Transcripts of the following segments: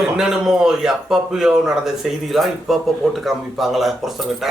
என்னென்னமோ எப்பப்பயோ நடந்த செய்திலாம் இப்பப்ப போட்டு காமிப்பாங்களே புருஷங்கிட்ட?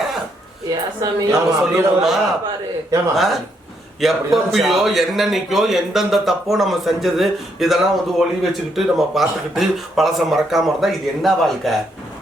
எப்பப்பயோ என்னன்னைக்கோ எந்தெந்த தப்போ நம்ம செஞ்சது இதெல்லாம் வந்து ஒளி வச்சுக்கிட்டு நம்ம பார்த்துக்கிட்டு பழச மறக்காம இருந்தா இது என்ன வாழ்க்கை?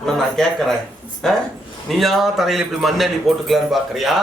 நான் நான் கேட்கறேன் ஆ? நீயா தலையில இப்படி மண்ணெண்ணி போட்டுக்கலான்னு பாக்குறியா?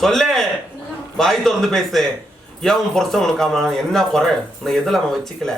சொல்லு. வாய் திறந்து பேசு. ஏன் உன் புருஷன் உனக்கு அவன் என்ன குறை? உன்னை எதுல அவன் வச்சுக்கல?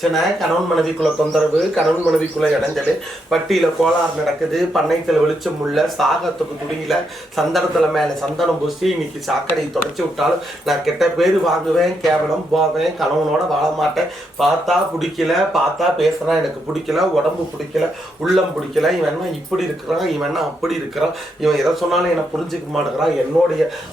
பிரச்சனை கணவன் மனைவிக்குள்ள தொந்தரவு கணவன் மனைவிக்குள்ள இடைஞ்சல் பட்டியில கோளாறு நடக்குது பண்ணைத்துல வெளிச்சம் உள்ள சாகத்துக்கு துணியில சந்தனத்துல மேல சந்தனம் பூசி இன்னைக்கு சாக்கடையை தொடச்சி விட்டாலும் நான் கெட்ட பேர் வாங்குவேன் கேவலம் போவேன் கணவனோட வாழ மாட்டேன். பார்த்தா பிடிக்கல பார்த்தா பேசுறான் எனக்கு பிடிக்கல உடம்பு பிடிக்கல உள்ளம் பிடிக்கல இவன் இப்படி இருக்கிறான் இவன் அப்படி இருக்கிறான் இவன் எதை சொன்னாலும் என்ன புரிஞ்சுக்க மாட்டேங்கிறான். என்னுடைய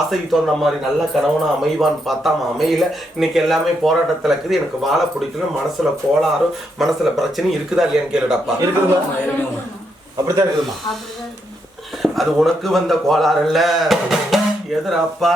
ஆசைக்கு தகுந்த மாதிரி நல்ல கணவனா அமைவான்னு பார்த்தா அவன் அமையல. இன்னைக்கு எல்லாமே போராட்டத்துல இருக்குது எனக்கு வாழ பிடிக்கல மனசுல கோளாறும் மனசுல பிரச்சனையும் இருக்குதா இல்லையான்னு கேளுடாப்பா. இருக்குதுமா அப்படித்தான் இருக்குதுமா அது உனக்கு வந்த கோளாறு இல்ல. எதிரப்பா.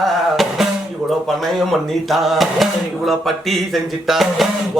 இவ்வளவு பண்ணையும் பண்ணிட்டான் இவ்வளவு பட்டி செஞ்சிட்டான்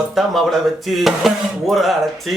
ஒத்த மவளை வச்சு ஊற அடைச்சி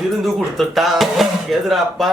விருந்து கொடுத்துட்டான் எதிராப்பா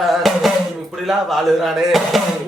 இப்படிலாம் வாழுகிறானே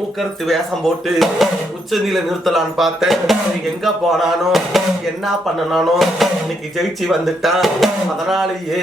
ஊக்கருத்து வேஷம் போட்டு உச்சநில நிறுத்தலான்னு பார்த்தேன். எங்க போனானோ என்ன பண்ணனானோ இன்னைக்கு ஜெயிச்சு வந்துட்டான் அதனாலேயே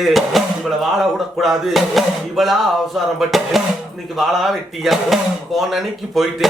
இவளை வாழ விடக்கூடாது. இவளா அவசரம் பட்டு இன்னைக்கு வாழா வெட்டியா? போன அன்னைக்கு போயிட்டு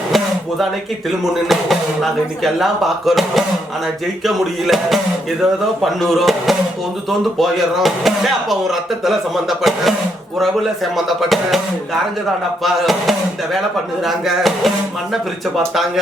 புத அன்னைக்கு திரும்ப நின்று நாங்க இன்னைக்கு எல்லாம் பாக்குறோம். ஆனா ஜெயிக்க முடியல. ஏதோ ஏதோ பண்ணுறோம். தோந்து தோந்து போயிடுறோம். ஏய், அப்ப உன் ரத்தத்துல சம்பந்தப்பட்ட உறவுல சம்பந்தப்பட்ட காரங்கதாண்டப்பா இந்த வேலை பண்ணுகிறாங்க. மண்ணை பிரிச்சு பார்த்தாங்க.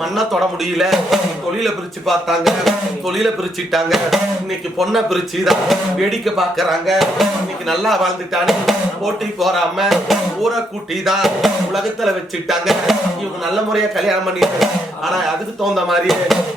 மண்ணை தொட முடியல. தொழில பிரிச்சு பார்த்தாங்க. தொழில பிரிச்சுட்டாங்க இன்னைக்கு பொண்ணை பிரிச்சு தான் வேடிக்கை பார்க்கறாங்க. இன்னைக்கு நல்லா வாழ்ந்துட்டான்னு போட்டி போறாம ஊரை கூட்டி தான் உலகத்துல வச்சுட்டாங்க இவங்க நல்ல முறையா கல்யாணம் பண்ணிட்டு ஆனா அதுக்கு தகுந்த மாதிரி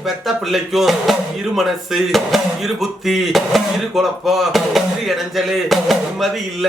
பெத்த பிள்ளைக்கும் இரு மனசு இரு புத்தி இரு குழப்பம் இரு இடைஞ்சலு நிம்மதி இல்ல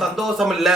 சந்தோஷம் இல்ல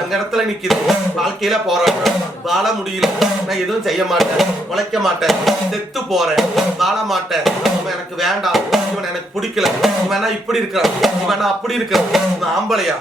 அங்க இடத்துல நிக்குது. வாழ்க்கையில போறேன். வாழ முடியல. நான் எதுவும் செய்ய மாட்டேன். உழைக்க மாட்டேன். செத்து போறேன். வாழ மாட்டேன். இவன் எனக்கு வேண்டாம். இவன் எனக்கு பிடிக்கல. இவனா இப்படி இருக்கிறான். இவனா அப்படி இருக்கிறான். இவன் ஆம்பளையா?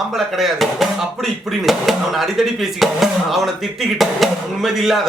ஆம்பளை கிடையாது. அப்படி இப்படின்னு அவனை அடிக்கடி பேசிக்கிட்டு அவனை திட்டிக்கிட்டு நிம்மதி இல்லாத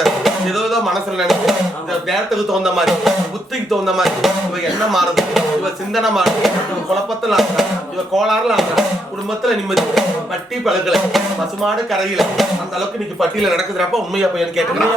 ஏதோ ஏதோ மனசுல நினைச்சு இந்த நேரத்துக்கு தகுந்த மாதிரி புத்திக்கு தகுந்த மாதிரி இவ என்ன மாறுது இவ சிந்தனை மாறுது இவ குழப்பத்துல ஆகுறா. இவ கோளாறுல ஆகுறா. குடும்பத்துல நிம்மதி பட்டி பழகல பசுமாடு கரையில அந்த அளவுக்கு இன்னைக்கு பட்டியல நடக்குதுறப்ப உண்மையா பையன் கேட்கணும்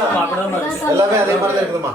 எல்லாமே அதே மாதிரி தான் இருக்குதுமா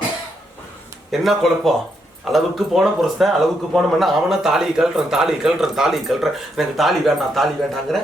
என்ன குழப்பம் அளவுக்கு போன புருஷன் அளவுக்கு போன மண்ணா அவனை தாலி கழட்டுறேன் தாலி கழட்டுறேன் தாலி கழட்டுறேன் எனக்கு தாலி வேண்டாம் தாலி வேண்டாங்கிற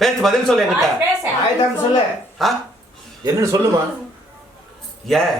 பேசு பதில் சொல்லு என்கிட்ட சொல்ல ஆ என்னன்னு சொல்லுமா ஏன்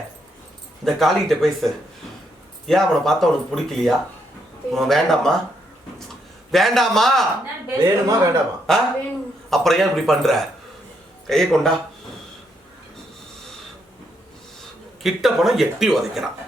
இந்த காளிகிட்ட பேசு ஏன் அவனை பார்த்தா உனக்கு பிடிக்கலையா? அவன் வேண்டாமா? வேண்டாமா? வேணுமா வேண்டாமா? ஆ? அப்புறம் ஏன் இப்படி பண்ற? கையை கொண்டா. கிட்ட போனா எட்டி உதைக்கிறான்.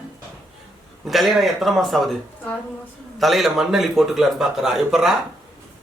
உன் கல்யாணம் எத்தனை மாசம் ஆகுது? தலையில மண்ணெளி போட்டுக்கலான்னு பாக்குறா. எப்படா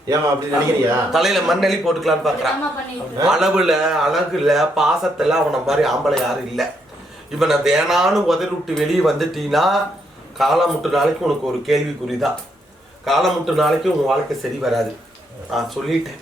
ஏமா அப்படி நினைக்கிறியா? தலையில மண்ணெளி போட்டுக்கலான்னு பாக்குறா. அம்மா பண்ணிட்டு அளவுல அழகுல பாசத்துல அவன மாதிரி ஆம்பளை யாரும் இல்ல. இவனை வேணான்னு உதறி விட்டு வெளியே வந்துட்டீங்கன்னா காலம் முட்டு நாளைக்கு உனக்கு ஒரு கேள்விக்குறிதான். காலம் முட்டு நாளைக்கு உன் வாழ்க்கை சரி வராது. நான் சொல்லிட்டேன்.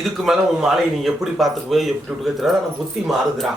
இதுக்கு மேல உன் மாலையை நீ எப்படி பார்த்துக்குவே எப்படி விட்டுக்க தெரியாது. ஆனா புத்தி மாறுதுடா.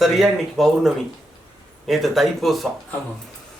சரியா இன்னைக்கு பௌர்ணமி. நேற்று தைப்பூசம்.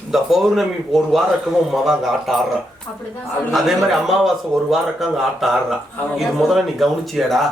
இந்த பௌர்ணமி ஒரு வாரம் இருக்கவும் உன் மவ அங்க ஆட்ட ஆடுறான். அப்படிதான் அதே மாதிரி அமாவாசை ஒரு வாரம் இருக்க அங்க ஆட்ட ஆடுறான். இது முதல்ல நீ கவனிச்சியடா.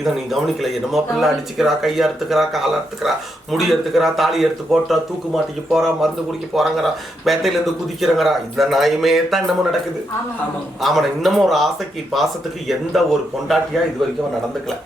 இதை நீ கவனிக்கல. என்னமோ பிள்ளை அடிச்சுக்கிறா கையை அறுத்துக்கிறா காலை அறுத்துக்கிறா முடி எடுத்துக்கிறா தாலி எடுத்து போட்டா தூக்கு மாட்டிக்கு போறா மருந்து குடிக்க போறாங்கறா மேத்தையில இருந்து குதிக்கிறங்கிறா. இந்த நாயுமே தான் இன்னமும் நடக்குது. ஆமா அவனை இன்னமும் ஒரு ஆசைக்கு பாசத்துக்கு எந்த ஒரு பொண்டாட்டியா இது வரைக்கும் நடந்துக்கல.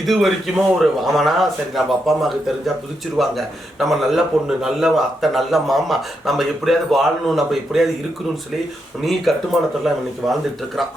இது வரைக்குமோ ஒரு அவனா சரி நம்ம அப்பா அம்மாவுக்கு தெரிஞ்சா பிடிச்சிருவாங்க நம்ம நல்ல பொண்ணு நல்ல அத்தை நல்ல மாமா நம்ம எப்படியாவது வாழணும் நம்ம எப்படியாவது இருக்கணும்னு சொல்லி நீ கட்டுமானத்துல அவன் இன்னைக்கு வாழ்ந்துட்டு இருக்கிறான்.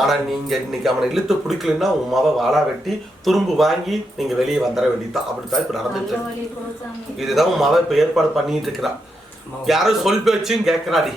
ஆனா நீங்க இன்னைக்கு அவனை இழுத்து பிடிக்கலன்னா உன் மாவை வாழா வெட்டி துரும்பு வாங்கி நீங்க வெளியே வந்துட வேண்டியதுதான். அப்படித்தான் இப்ப நடந்துட்டு இருக்கு. இதுதான் உன் மாவை இப்ப ஏற்பாடு பண்ணிட்டு இருக்கிறான் யாரும் சொல் பேச்சும் கேட்கறாடி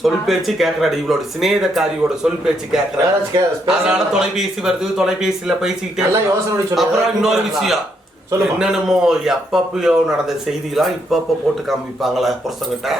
சொல் பேச்சு கேட்கறாடி இவளோட சிநேகக்காரியோட சொல் பேச்சு கேட்கறா? அதனால தொலைபேசி வருது தொலைபேசியில பேசிக்கிட்டே எல்லாம் யோசனை. அப்புறம் இன்னொரு சொல்லுங்க. விஷயம். சொல்லுமா. என்னென்னமோ எப்பப்பயோ நடந்த செய்திலாம் இப்பப்ப போட்டு காமிப்பாங்களா புருஷங்கிட்ட.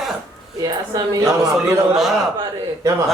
நம்ம சொல்லுவோமா? ஏமா?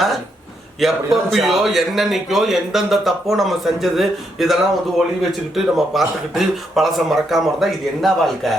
எப்பப்பயோ என்னன்னைக்கோ எந்தெந்த தப்போ நம்ம செஞ்சது இதெல்லாம் வந்து ஒளி வச்சுக்கிட்டு நம்ம பார்த்துக்கிட்டு பழச மறக்காம இருந்தா இது என்ன வாழ்க்கை?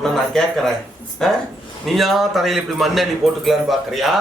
நான் கேட்கறேன்? நீயா தலையில இப்படி மண்ணெண்ணி போட்டுக்கலான்னு பாக்குறியா?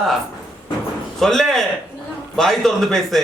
சொல்லு. வாய் திறந்து பேசு.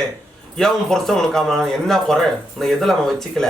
ஏன் உன் புருஷன் உனக்கு அவன் என்ன குறை? உன்னை எதுல அவன் வச்சுக்கல?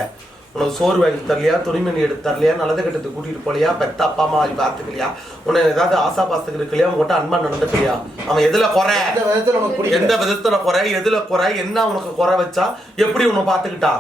உனக்கு சோறு வாங்கி தரலையா? துணிமணி எடுத்து தரலையா? நல்லது கட்டத்துக்கு கூட்டிட்டு போலையா பெத்த அப்பா அம்மா வாங்கி பார்த்துக்கலையா? உன்னை ஏதாவது ஆசா பாசத்துக்கு இருக்கலையா? உங்ககிட்ட அன்பா நடந்துக்கலையா? அவன் எதுல குறை? எந்த விதத்துல உனக்கு? எந்த விதத்துல குறை? எதுல குறை? என்ன உனக்கு குறை வச்சா? எப்படி உன்னை பாத்துக்கிட்டா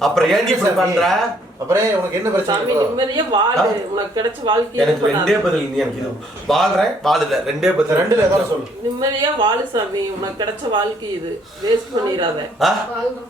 அப்புறம் ஏன்டி இப்படி பண்ற? அப்புறம் உனக்கு என்ன பிரச்சனை? நிம்மதியா வாழு. உனக்கு கிடைச்ச வாழ்க்கையை எனக்கு ரெண்டே பதில் நீ எனக்கு இது வாழ்றேன் வாழல ரெண்டே பதில். ரெண்டுல ஏதாவது சொல்லு. நிம்மதியா வாழு சாமி. உனக்கு கிடைச்ச வாழ்க்கை இது. வேஸ்ட் பண்ணிடாத. ஆ?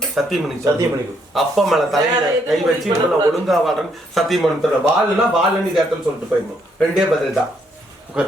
சத்தியம் பண்ணி சத்தியம். அப்பா மேல தலையில கை வச்சு பண்ணக்கூடாது. ஒழுங்கா வாழ்றேன். சத்தியம் பண்ணி தர வாழுனா வாழுன்னு கேட்டேன்னு சொல்லிட்டு போயிடணும். ரெண்டே பதில் தான்.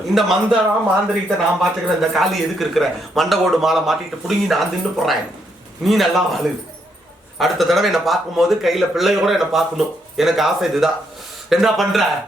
இந்த மந்திரம் மாந்திரிகத்தை நான் பாத்துக்கிறேன். இந்த காலி எதுக்கு இருக்கிற? மண்டை ஓடு மாலை மாட்டிட்டு புடுங்கி நான் தின்னு போடுறேன். நீ நல்லா வாழு. அடுத்த தடவை என்னை பார்க்கும்போது கையில பிள்ளையோட என்ன பார்க்கணும். எனக்கு ஆசை இதுதான். என்ன பண்ற?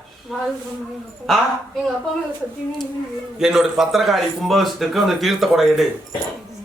ஆ? என்னோட பத்திரகாளி கும்பகோஷத்துக்கு அந்த தீர்த்த குடம் எடு.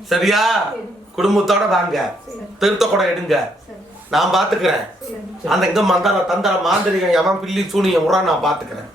சரியா? குடும்பத்தோட வாங்க. தீர்த்த குடம் எடுங்க. நான் பாத்துக்கிறேன். அந்த எங்க மந்தார தந்தர மாந்திரிகம் எவன் பில்லி சூனியம் உரா நான் பாத்துக்கிறேன்.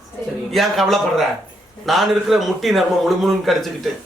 ஏன் கவலைப்படுற? நான் இருக்கிற முட்டி நர்மம் முழு முழுன்னு கடிச்சுக்கிட்டு.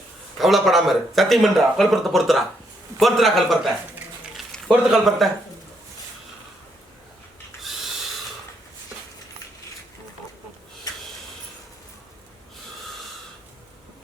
கவலைப்படாம இரு. சத்தியம் பண்றா. கல்புரத்தை பொறுத்துறா. பொறுத்துறா கல்புரத்தை. பொறுத்து கல்புரத்தை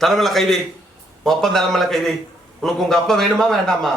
தலைமையில கை அப்ப அப்பா தலைமையில கை உனக்கு உங்க அப்பா வேணுமா வேண்டாமா?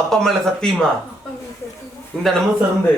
அப்பா மேல சத்தியமா? இந்த நிமிஷம் இருந்து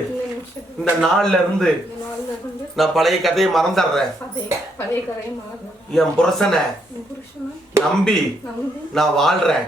இந்த நாள்ல இருந்து நான் பழைய கதையை மறந்துடுறேன். என் புருஷனை நம்பி நான் வாழ்றேன்.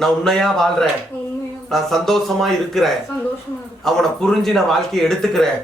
நான் உண்மையா வாழ்றேன். நான் சந்தோஷமா இருக்கிறேன். சந்தோஷமா இருக்கு. அவனை புரிஞ்சு நான் வாழ்க்கையை எடுத்துக்கிறேன்.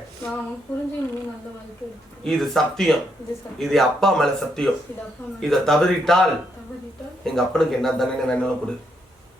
இது சத்தியம். இது சத்தியம். இது அப்பா மேல சத்தியம். இது அப்பா மேல இதை தவறிட்டால் தவறிட்டா எங்க அப்பனுக்கு என்ன தண்டனை வேணாலும் கொடு.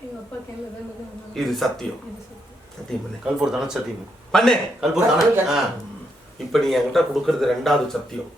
எங்க அப்பாக்கு என்ன தண்டனை வேணாலும் இது சத்தியம். இது சத்தியம். சத்தியம் பண்ணு. கல்பூர் தானே சத்தியம். பண்ணு. கல்பூர் தானே. இப்ப நீ என்கிட்ட கொடுக்கறது ரெண்டாவது சத்தியம்.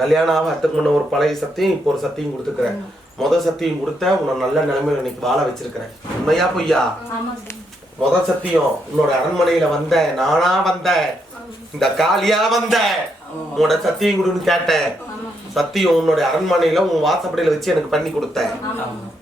கல்யாணம் ஆகிறதுக்கு முன்ன ஒரு பழைய சத்தியம் இப்போ ஒரு சத்தியம் கொடுத்துக்கிறேன். முத சத்தியம் கொடுத்த உன்னை நல்ல நிலைமையில இன்னைக்கு வாழ வச்சிருக்கிறேன். உண்மையா பொய்யா? முத சத்தியம் உன்னோட அரண்மனையில வந்தேன் நானா வந்தேன். இந்த காலியா வந்தேன். உன்னோட சத்தியம் கொடுன்னு கேட்டேன். சத்தியம் உன்னோட அரண்மனையில உன் வாசப்படியில வச்சு எனக்கு பண்ணி கொடுத்தேன்.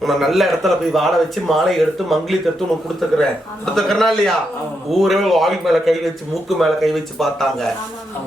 உன்னை நல்ல இடத்துல போய் வாழ வச்சு மாலை எடுத்து மங்கிலி எடுத்து உனக்கு கொடுத்துக்கிறேன் கொடுத்துக்கிறனா இல்லையா? ஊரே வாய் மேல கை வச்சு மூக்கு மேல கை வச்சு பார்த்தாங்க.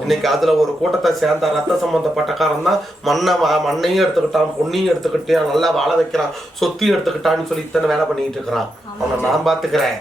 இன்னைக்கு அதுல ஒரு கூட்டத்தை சேர்ந்த ரத்த சம்பந்தப்பட்டக்காரன் தான் மண்ணை மண்ணையும் எடுத்துக்கிட்டான் பொண்ணையும் எடுத்துக்கிட்டான் நல்லா வாழ வைக்கிறான் சொத்தையும் எடுத்துக்கிட்டான்னு சொல்லி இத்தனை வேலை பண்ணிட்டு இருக்கிறான். அவனை நான் பாத்துக்கிறேன்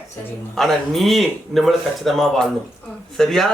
ஆனா நீ இனிமேல் கச்சிதமா வாழணும். சரியா?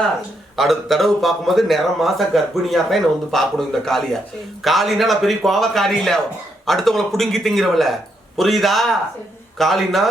அடுத்த தடவை பார்க்கும்போது நிற மாச கர்ப்பிணியா தான் என்னை வந்து பார்க்கணும் இந்த காளிய. காளினா நான் பெரிய கோவக்காரி இல்ல. அடுத்தவங்களை புடுங்கி திங்கிறவள. புரியுதா? காளினா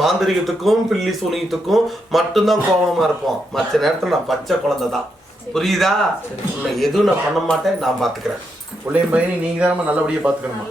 மாந்திரிகத்துக்கும் பில்லி சுனியத்துக்கும் மட்டும்தான் கோவமா இருப்போம். மற்ற நேரத்துல நான் பச்சை குழந்தை தான் புரியுதா? எதுவும் நான் பண்ண மாட்டேன் நான் பாத்துக்கிறேன். பிள்ளையும் பையனையும் நீங்க தான் நல்லபடியா பாத்துக்கணுமா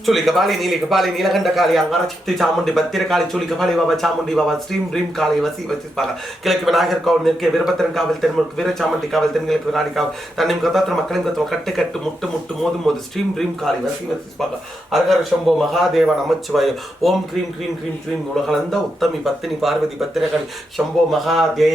நல்லபடியா ಚುಲಿ ಕಪಾಲಿ ನೀಲಿ ಕಪಾಲಿ ನೀಲಕಂಠ ಕಾಳಿ ಅಂಗಾರ ಚಿತ್ತಿ ಚಾಮುಂಡಿ ಬತ್ತಿರ ಕಾಳಿ ಚುಲಿ ಕಪಾಲಿ ಬಾಬಾ ಚಾಮುಂಡಿ ಬಾಬಾ ஸ்ரீம் ரீம் காளி வசி வசி பாக கிழக்கு விநாயகர் காவல் நிற்க வீரபத்திரன் காவல் தென்முற்கு வீர சாமண்டி காவல் தென்கிழக்கு விராடி காவல் தன்னிம் கதாத்திர மக்களின் கத்துவ கட்டு கட்டு முட்டு முட்டு மோது மோது ஸ்ரீம் ரீம் காளி வசி வசி பாக அரகர சம்போ மகாதேவ நமச்சிவாய ஓம் க்ரீம் க்ரீம் க்ரீம் க்ரீம் உலகளந்த உத்தமி பத்தினி பார்வதி பத்திரகாளி சம்போ மகாதேவ்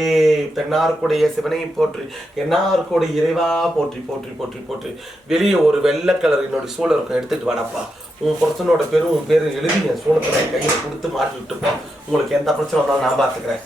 தென்னார்க்குடைய சிவனை போற்றி என்னார்க்குடைய இறைவா போற்றி போற்றி போற்றி போற்றி வெளியே ஒரு வெள்ளை கலர் என்னோட சூழல் இருக்கும் எடுத்துட்டு வாடாப்பா உன் புருஷனோட பேரும் உன் பேரும் எழுதி என் சூனத்துல என் கையில் கொடுத்து மாற்றி விட்டு உங்களுக்கு எந்த பிரச்சனை வந்தாலும் நான் பார்த்துக்கிறேன்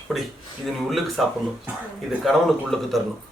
அப்படி இது நீ உள்ளுக்கு சாப்பிடணும். இது கணவனுக்கு உள்ளுக்கு தரணும்.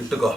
இட்டுக்கோ.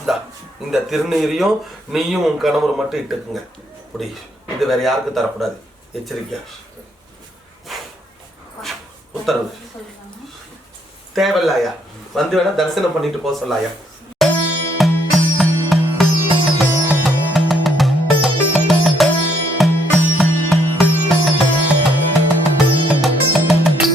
இந்தா இந்த திருநீரையும் நீயும் உன் கணவர் மட்டும் இட்டுக்குங்க. அப்படி இது வேற யாருக்கும் தரக்கூடாது. எச்சரிக்கை உத்தரவு. தேவையில்லையா? வந்து வேணா தரிசனம் பண்ணிட்டு போக சொல்லாயா?